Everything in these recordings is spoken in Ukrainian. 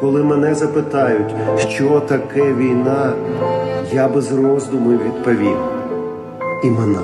Коли мене запитають, що таке війна, я без роздуму відповім. Імена.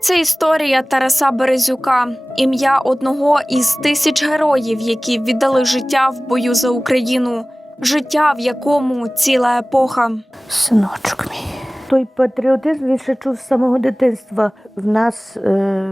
Це історія Тараса Березюка, ім'я одного із тисяч героїв, які віддали життя в бою за Україну, життя, в якому ціла епоха. Синочок мій. Той патріотизм він ще чув з самого дитинства. В нас е,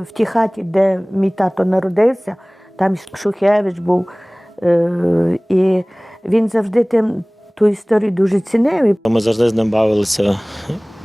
в тій хаті, де мій тато народився, там Шухевич був. Е, і він завжди тим ту історію дуже цінив. Ми завжди з ним бавилися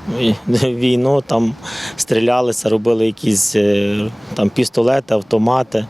війну, там стрілялися, робили якісь е, там пістолети, автомати.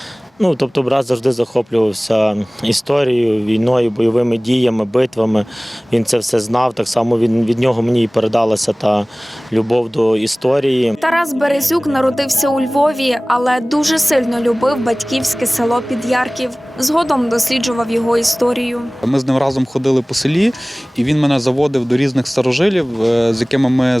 Ну, тобто брат завжди захоплювався історією, війною, бойовими діями, битвами. Він це все знав. Так само він від нього мені і передалася та любов до історії. Тарас Березюк народився у Львові, але дуже сильно любив батьківське село Підярків. Згодом досліджував його історію. Ми з ним разом ходили по селі, і він мене заводив до різних старожилів, е, з якими ми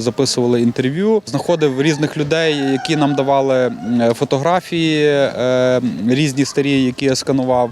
записували інтерв'ю. Знаходив різних людей, які нам давали фотографії, е, різні старі, які я сканував.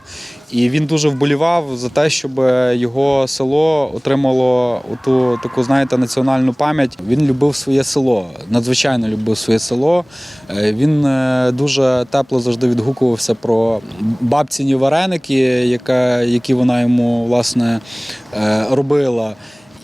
І він дуже вболівав за те, щоб його село отримало ту таку, знаєте, національну пам'ять. Він любив своє село, надзвичайно любив своє село. Е, Він е, дуже тепло завжди відгукувався про бабціні вареники, яка, які вона йому власне е, робила.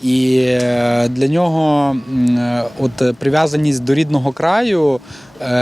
І е, для нього е, от прив'язаність до рідного краю е,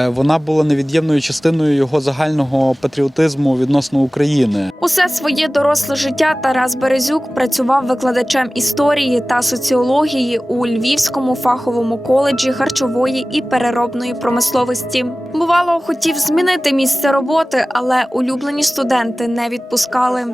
вона була невід'ємною частиною його загального патріотизму відносно України. Усе своє доросле життя Тарас Березюк працював викладачем історії та соціології у Львівському фаховому коледжі харчової і переробної промисловості. Бувало, хотів змінити місце роботи, але улюблені студенти не відпускали.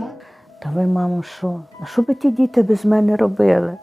та ви, мамо, що? А що би ті діти без мене робили?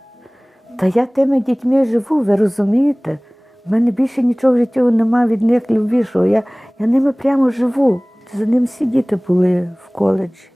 Та я тими дітьми живу, ви розумієте? В мене більше нічого в житті немає від них любішого. Я, я ними прямо живу. За ним всі діти були в коледжі.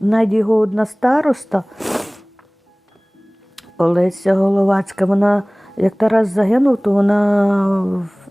Навіть його одна староста, Олеся Головацька, вона, як Тарас загинув, то вона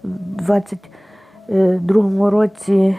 в 22-му році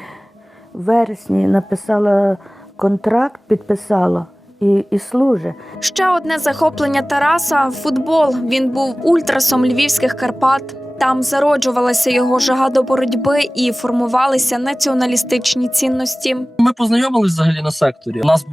вересні написала контракт, підписала і, і служить. Ще одне захоплення Тараса футбол. Він був ультрасом львівських Карпат. Там зароджувалася його жага до боротьби і формувалися націоналістичні цінності. Ми познайомились взагалі на секторі. У нас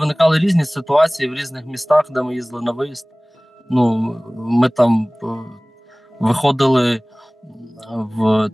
виникали різні ситуації в різних містах, де ми їздили на виїзд. Ну, ми там е, виходили в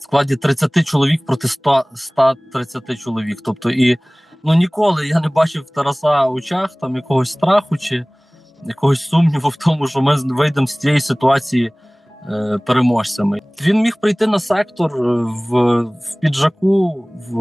складі 30 чоловік проти 100, 130 чоловік. Тобто, і ну, ніколи я не бачив Тараса в очах там якогось страху чи якогось сумніву в тому, що ми вийдемо з цієї ситуації переможцями. Він міг прийти на сектор е, в, в піджаку, в,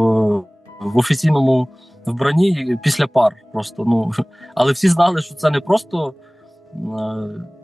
в офіційному вбранні після пар. Просто ну але всі знали, що це не просто е,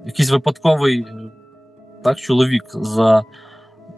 якийсь випадковий е, так, чоловік за,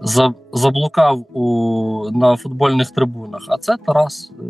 за, заблукав у, на футбольних трибунах. А це Тарас, е,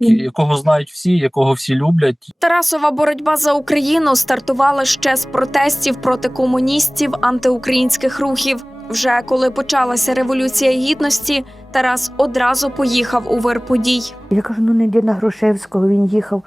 якого знають всі, якого всі люблять. Тарасова боротьба за Україну стартувала ще з протестів проти комуністів, антиукраїнських рухів. Вже коли почалася революція гідності, Тарас одразу поїхав у вир подій. Я кажу, ну не йди на Грушевського, він їхав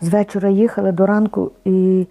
з вечора їхала до ранку, і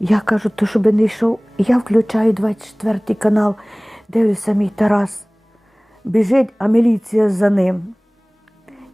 я кажу, то щоб не йшов. Я включаю 24 канал, дивлюся мій Тарас. Біжить, а міліція за ним.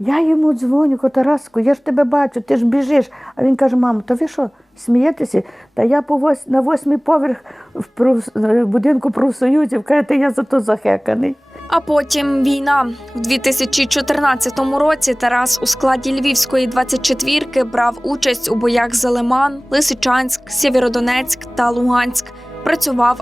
Я йому дзвоню, кажу, Тараску, я ж тебе бачу, ти ж біжиш. А він каже, мамо, то ви що, смієтеся? Та я по вось, на восьмий поверх в, проф- в будинку профсоюзів, кажете, я зато захеканий. А потім війна. У 2014 році Тарас у складі Львівської 24-ки брав участь у боях за Лиман, Лисичанськ, Сєвєродонецьк та Луганськ. Працював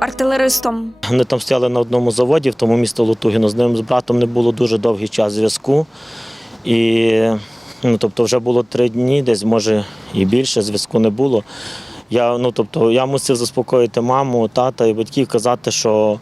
артилеристом. Вони там стояли на одному заводі, в тому місто Лутугіно. З ним з братом не було дуже довгий час зв'язку. І ну, тобто вже було три дні, десь може і більше зв'язку не було. Я, ну, тобто, я мусив заспокоїти маму, тата і батьків, казати, що,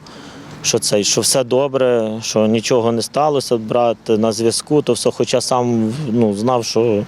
що, це, що все добре, що нічого не сталося, брат на зв'язку, то все, хоча сам ну, знав, що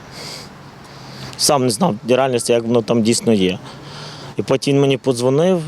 сам не знав реальності, як воно там дійсно є. І потім він мені подзвонив.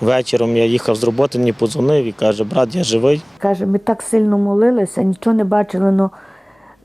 Вечором я їхав з роботи, мені подзвонив і каже, брат, я живий. Каже, ми так сильно молилися, нічого не бачили, але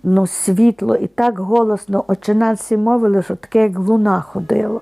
ну, світло і так голосно очинанці мовили, що таке, як луна ходило.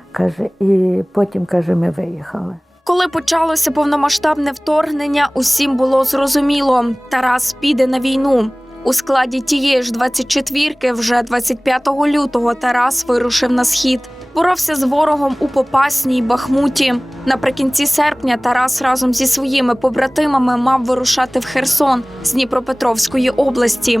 Каже, і потім, каже, ми виїхали. Коли почалося повномасштабне вторгнення, усім було зрозуміло, Тарас піде на війну. У складі тієї ж 24-ки вже 25 лютого Тарас вирушив на схід. Боровся з ворогом у Попасній Бахмуті. Наприкінці серпня Тарас разом зі своїми побратимами мав вирушати в Херсон з Дніпропетровської області.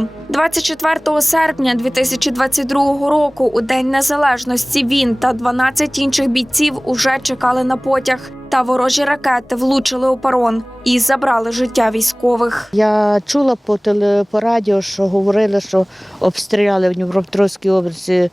24 серпня 2022 року, у День Незалежності, він та 12 інших бійців уже чекали на потяг. Та ворожі ракети влучили у парон і забрали життя військових. Я чула по теле по радіо, що говорили, що обстріляли в Дніпропетровській області,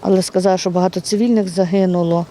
але сказали, що багато цивільних загинуло.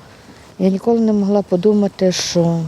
Я ніколи не могла подумати, що,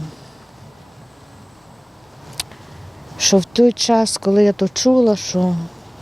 що в той час, коли я то чула, що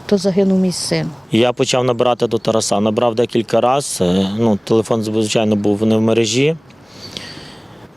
то загинув мій син. Я почав набирати до Тараса. Набрав декілька разів. Ну, телефон, звичайно, був не в мережі.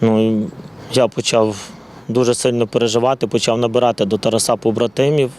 Ну, я почав дуже сильно переживати, почав набирати до Тараса побратимів.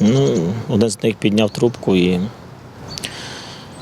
Ну, один з них підняв трубку і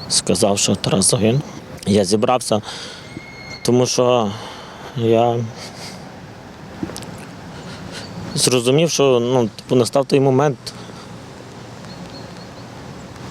сказав, що Тарас загинув. Я зібрався, тому що я зрозумів, що ну, типу, настав той момент,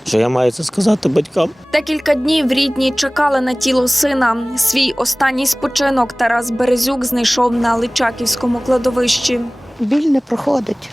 що я маю це сказати батькам. Декілька днів рідні чекали на тіло сина. Свій останній спочинок Тарас Березюк знайшов на Личаківському кладовищі. Біль не проходить.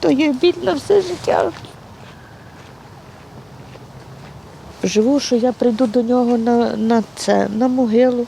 То є біль на все життя. Живу, що я прийду до нього на, на це, на могилу.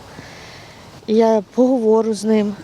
Я поговорю з ним.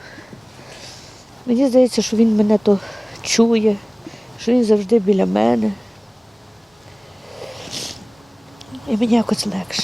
Мені здається, що він мене то чує, що він завжди біля мене. І мені якось легше.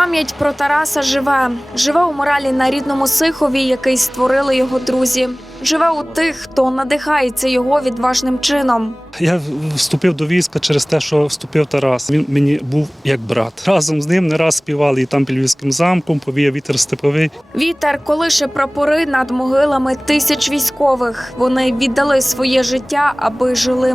Пам'ять про Тараса живе. Живе у моралі на рідному Сихові, який створили його друзі. Живе у тих, хто надихається його відважним чином. Я вступив до війська через те, що вступив Тарас. Він мені був як брат. Разом з ним не раз співали і там під Львівським замком, повіяв вітер степовий. Вітер колише прапори над могилами тисяч військових. Вони віддали своє життя, аби жили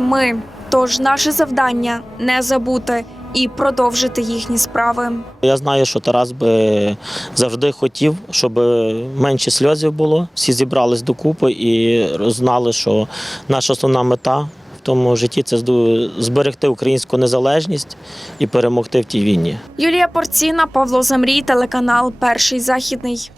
ми. Тож наше завдання не забути і продовжити їхні справи. Я знаю, що Тарас би завжди хотів, щоб менше сльозів було. Всі зібрались докупи і знали, що наша основна мета в тому житті це зберегти українську незалежність і перемогти в тій війні. Юлія Порціна, Павло Замрій, телеканал Перший західний.